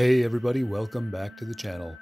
Hey everybody, welcome back to the channel.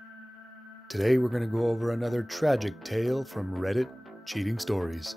Today we're going to go over another tragic tale from Reddit Cheating Stories.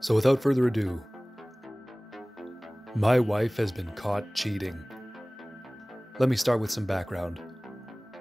So without further ado, my wife has been caught cheating. Let me start with some background.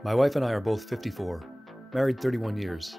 My wife and I are both 54, married 31 years.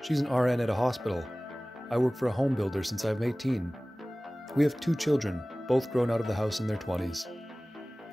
She's an RN at a hospital. I work for a home builder since I'm 18. We have two children, both grown out of the house in their 20s.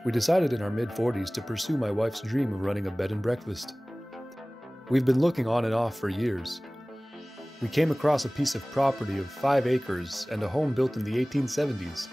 We decided in our mid 40s to pursue my wife's dream of running a bed and breakfast. We've been looking on and off for years. We came across a piece of property of five acres and a home built in the 1870s.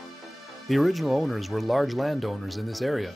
The original owners were large landowners in this area.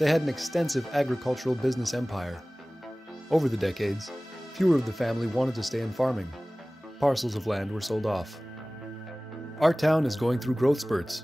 They had an extensive agricultural business empire. Over the decades, fewer of the family wanted to stay in farming. Parcels of land were sold off. Our town is going through growth spurts,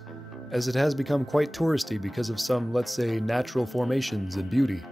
as it has become quite touristy because of some, let's say, natural formations and beauty.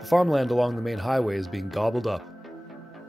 The farmland along the main highway is being gobbled up.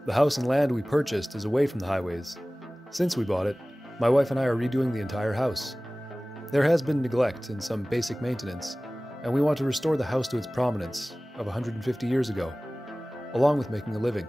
The house and land we purchased is away from the highways. Since we bought it, my wife and I are redoing the entire house. There has been neglect and some basic maintenance, and we want to restore the house to its prominence of 150 years ago, along with making a living.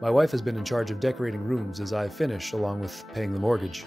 My wife has been in charge of decorating rooms as I finish along with paying the mortgage.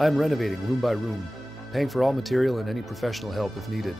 I am renovating room by room paying for all material and any professional help if needed.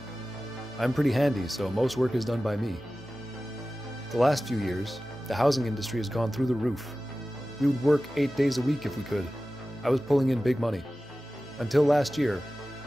I'm pretty handy, so most work is done by me. The last few years, the housing industry has gone through the roof. We would work eight days a week if we could. I was pulling in big money. Until last year,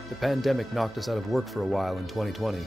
the pandemic knocked us out of work for a while in 2020.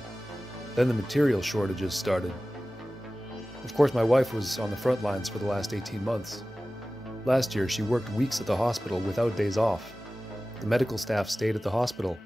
Then the material shortages started. Of course, my wife was on the front lines for the last 18 months. Last year, she worked weeks at the hospital without days off. The medical staff stayed at the hospital.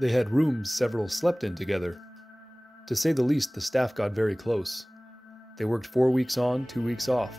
They had rooms several slept in together. To say the least, the staff got very close. They worked four weeks on, two weeks off,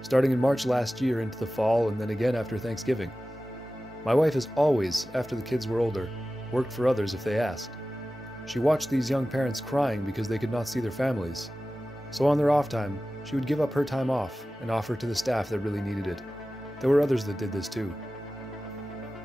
starting in March last year into the fall and then again after Thanksgiving. My wife has always, after the kids were older, worked for others if they asked. She watched these young parents crying because they could not see their families. So on their off time, she would give up her time off and offer to the staff that really needed it. There were others that did this too.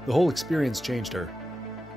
The whole experience changed her.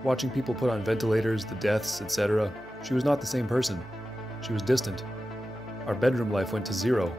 Watching people put on ventilators, the deaths, etc., she was not the same person. She was distant. Our bedroom life went to zero.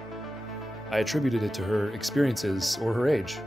I attributed it to her experiences or her age.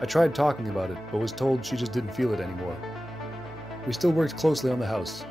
I tried talking about it, but was told she just didn't feel it anymore. We still worked closely on the house.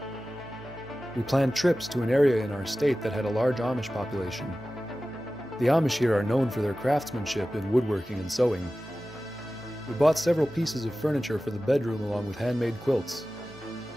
We planned trips to an area in our state that had a large Amish population. The Amish here are known for their craftsmanship in woodworking and sewing, we bought several pieces of furniture for the bedroom along with handmade quilts.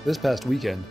This past weekend,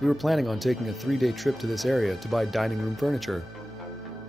we were planning on taking a three day trip to this area to buy dining room furniture.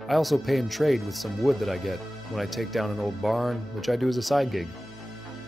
I also pay in trade with some wood that I get when I take down an old barn, which I do as a side gig.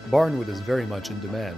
Barnwood is very much in demand.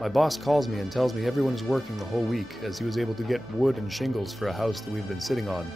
My boss calls me and tells me everyone is working the whole week as he was able to get wood and shingles for a house that we've been sitting on,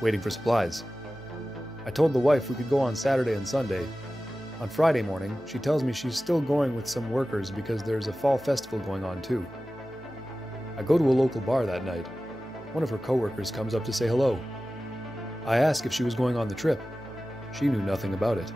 waiting for supplies. I told the wife we could go on Saturday and Sunday, on Friday morning, she tells me she's still going with some workers because there's a fall festival going on too. I go to a local bar that night. One of her coworkers comes up to say hello. I ask if she was going on the trip. She knew nothing about it.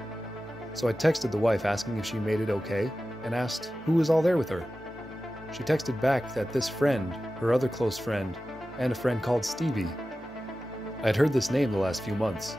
So I texted the wife asking if she made it okay and asked who was all there with her. She texted back that this friend, her other close friend, and a friend called Stevie. I had heard this name the last few months.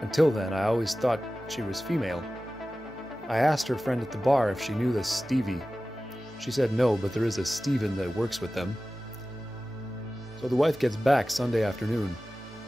Until then, I always thought she was female I asked her friend at the bar if she knew this Stevie. She said no, but there is a Steven that works with them. So the wife gets back Sunday afternoon.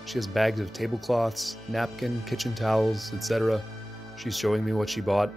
She has bags of tablecloths, napkin, kitchen towels, etc. She's showing me what she bought.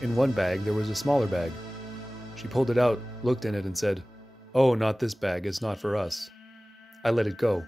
In one bag, there was a smaller bag. She pulled it out, looked in it, and said, Oh, not this bag, it's not for us. I let it go.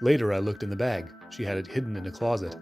Later, I looked in the bag. She had it hidden in a closet.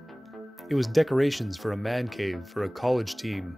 It was decorations for a man cave for a college team.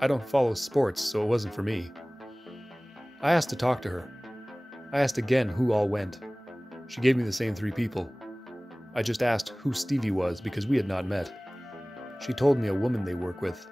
I don't follow sports, so it wasn't for me. I asked to talk to her. I asked again who all went. She gave me the same three people. I just asked who Stevie was because we had not met. She told me a woman they work with.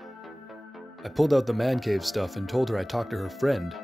I pulled out the man cave stuff and told her I talked to her friend,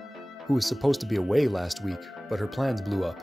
who was supposed to be away last week, but her plans blew up.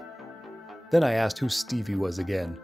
Then I asked who Stevie was again.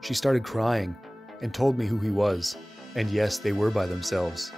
She started crying and told me who he was. And yes, they were by themselves.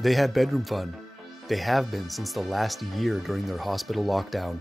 They had bedroom fun. They have been since the last year during their hospital lockdown.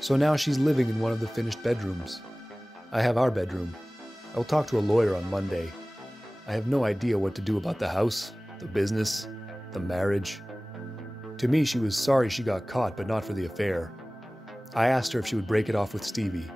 So now she's living in one of the finished bedrooms. I have our bedroom. I will talk to a lawyer on Monday. I have no idea what to do about the house, the business, the marriage. To me, she was sorry she got caught, but not for the affair. I asked her if she would break it off with Stevie.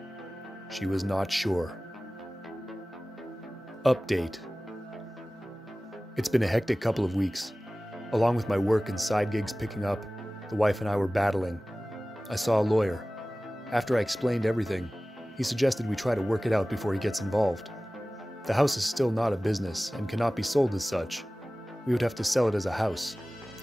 She was not sure. Update It's been a hectic couple of weeks. Along with my work and side gigs picking up, the wife and I were battling. I saw a lawyer. After I explained everything, he suggested we try to work it out before he gets involved. The house is still not a business and cannot be sold as such. We would have to sell it as a house,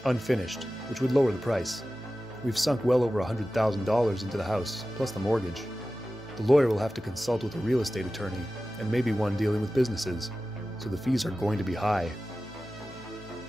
unfinished, which would lower the price. We've sunk well over $100,000 into the house, plus the mortgage. The lawyer will have to consult with a real estate attorney, and maybe one dealing with businesses, so the fees are going to be high.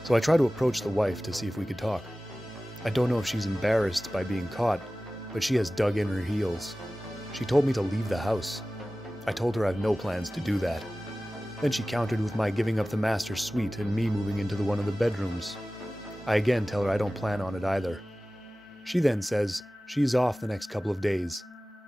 So I try to approach the wife to see if we could talk. I don't know if she's embarrassed by being caught, but she has dug in her heels. She told me to leave the house. I told her I have no plans to do that. Then she countered with my giving up the master suite and me moving into the one of the bedrooms. I again tell her I don't plan on it either. She then says she's off the next couple of days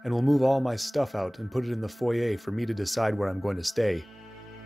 and will move all my stuff out and put it in the foyer for me to decide where I'm going to stay.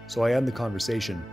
So I end the conversation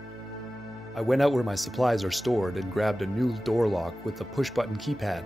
I went out where my supplies are stored and grabbed a new door lock with a push button keypad.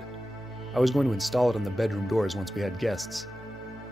I was going to install it on the bedroom doors once we had guests.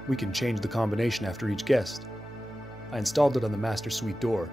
We can change the combination after each guest. I installed it on the master suite door.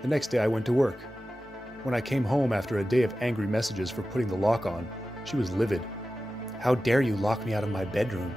The next day I went to work. When I came home after a day of angry messages for putting the lock on, she was livid. How dare you lock me out of my bedroom?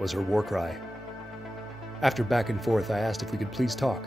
Was her war cry. After back and forth, I asked if we could please talk.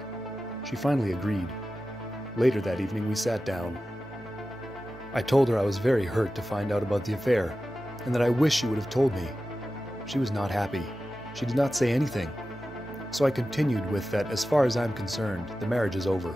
She finally agreed. Later that evening, we sat down. I told her I was very hurt to find out about the affair, and that I wish she would have told me. She was not happy. She did not say anything. So I continued with that as far as I'm concerned, the marriage is over.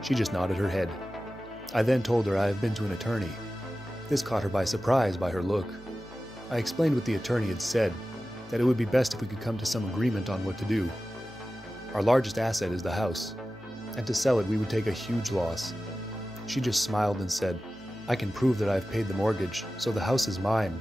She just nodded her head. I then told her I have been to an attorney. This caught her by surprise by her look. I explained what the attorney had said, that it would be best if we could come to some agreement on what to do. Our largest asset is the house, and to sell it we would take a huge loss. She just smiled and said, I can prove that I've paid the mortgage, so the house is mine.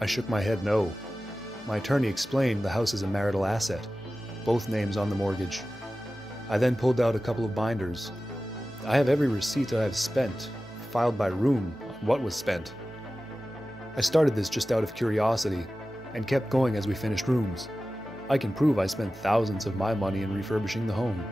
I shook my head no. My attorney explained the house is a marital asset, both names on the mortgage. I then pulled out a couple of binders. I have every receipt that I have spent, filed by room, on what was spent. I started this just out of curiosity, and kept going as we finished rooms. I can prove I spent thousands of my money in refurbishing the home.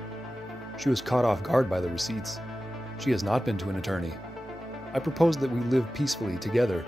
She was caught off guard by the receipts. She has not been to an attorney. I proposed that we live peacefully together,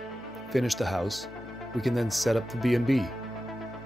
finish the house, we can then set up the B&B.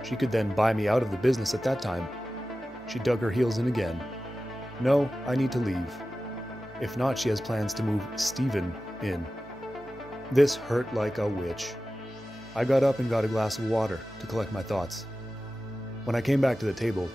She could then buy me out of the business at that time. She dug her heels in again. No, I need to leave. If not, she has plans to move Stephen in. This hurt like a witch. I got up and got a glass of water to collect my thoughts. When I came back to the table,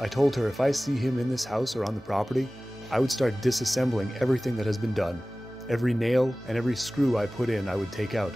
I told her if I see him in this house or on the property, I would start disassembling everything that has been done. Every nail and every screw I put in, I would take out.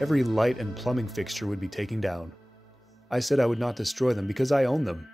Every light and plumbing fixture would be taken down. I said I would not destroy them because I own them.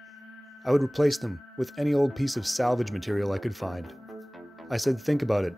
I would replace them with any old piece of salvage material I could find. I said, think about it.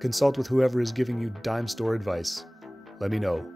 Consult with whoever is giving you dime store advice. Let me know.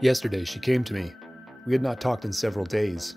Yesterday, she came to me. We had not talked in several days.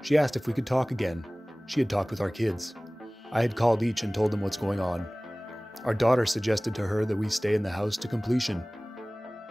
She asked if we could talk again. She had talked with our kids. I had called each and told them what's going on. Our daughter suggested to her that we stay in the house to completion.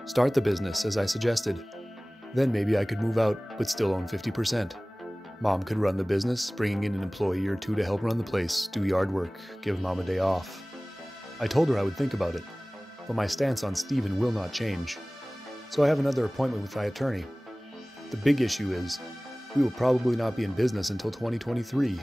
Start the business, as I suggested. Then maybe I could move out, but still own 50%. Mom could run the business, bringing in an employee or two to help run the place, do yard work, give Mom a day off. I told her I would think about it, but my stance on Stephen will not change. So I have another appointment with my attorney. The big issue is we will probably not be in business until 2023.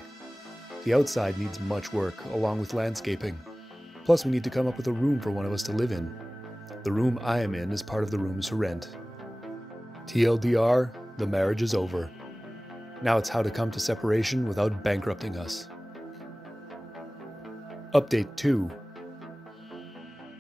The outside needs much work, along with landscaping. Plus, we need to come up with a room for one of us to live in. The room I am in is part of the rooms to rent. TLDR, the marriage is over. Now it's how to come to separation without bankrupting us. Update 2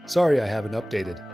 Sorry I haven't updated.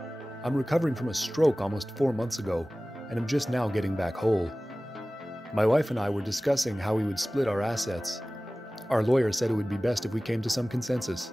I'm recovering from a stroke almost four months ago, and am just now getting back whole. My wife and I were discussing how we would split our assets. Our lawyer said it would be best if we came to some consensus.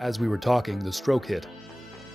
As we were talking, the stroke hit.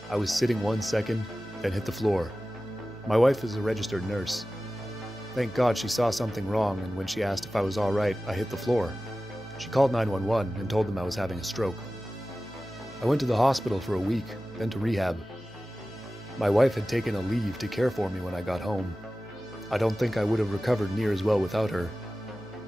I was sitting one second, then hit the floor. My wife is a registered nurse. Thank God she saw something wrong, and when she asked if I was alright, I hit the floor. She called 911 and told them I was having a stroke. I went to the hospital for a week, then to rehab. My wife had taken a leave to care for me when I got home. I don't think I would have recovered near as well without her.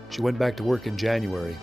She went back to work in January.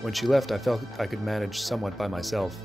When she left, I felt I could manage somewhat by myself.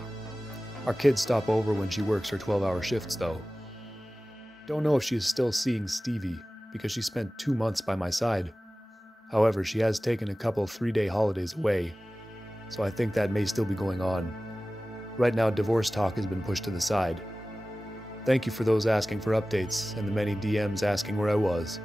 Our kids stop over when she works her 12 hour shifts, though. Don't know if she is still seeing Stevie, because she spent two months by my side. However, she has taken a couple three day holidays away, so I think that may still be going on. Right now, divorce talk has been pushed to the side. Thank you for those asking for updates and the many DMs asking where I was.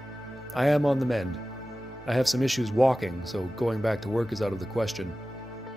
I am on the mend. I have some issues walking, so going back to work is out of the question.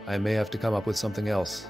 I may have to come up with something else.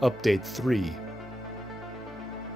Update 3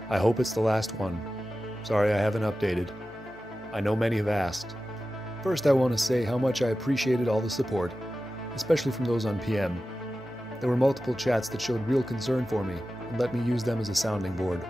I hope it's the last one. Sorry I haven't updated. I know many have asked. First, I want to say how much I appreciated all the support, especially from those on PM. There were multiple chats that showed real concern for me let me use them as a sounding board.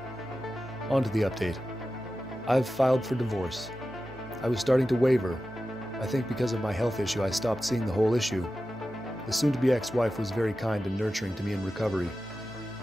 On to the update. I've filed for divorce. I was starting to waver. I think because of my health issue, I stopped seeing the whole issue. The soon to be ex wife was very kind and nurturing to me in recovery.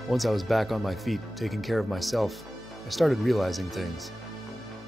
Once I was back on my feet, taking care of myself, I started realizing things.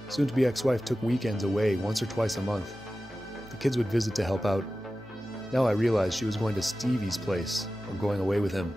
Soon to be ex wife took weekends away once or twice a month. The kids would visit to help out. Now I realized she was going to Stevie's place or going away with him.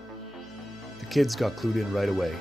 The kids got clued in right away.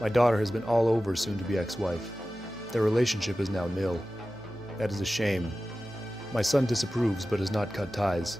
My daughter has been all over soon to be ex wife. Their relationship is now nil. That is a shame. My son disapproves but has not cut ties.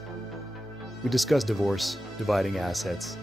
We discuss divorce, dividing assets.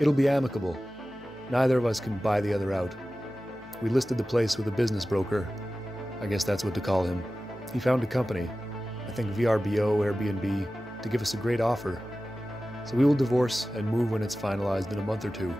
It'll be amicable. Neither of us can buy the other out. We listed the place with a business broker. I guess that's what to call him. He found a company, I think VRBO, Airbnb, to give us a great offer. So we will divorce and move when it's finalized in a month or two.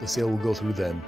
The sale will go through then.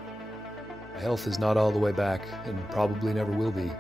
My health is not all the way back, and probably never will be.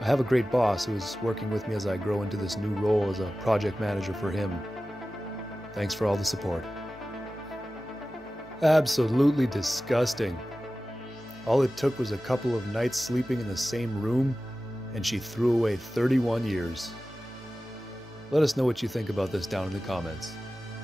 I have a great boss who is working with me as I grow into this new role as a project manager for him. Thanks for all the support. Absolutely disgusting. All it took was a couple of nights sleeping in the same room, and she threw away 31 years. Let us know what you think about this down in the comments.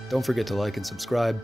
Don't forget to like and subscribe,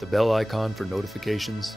the bell icon for notifications,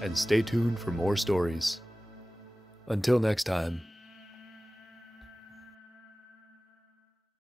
and stay tuned for more stories. Until next time.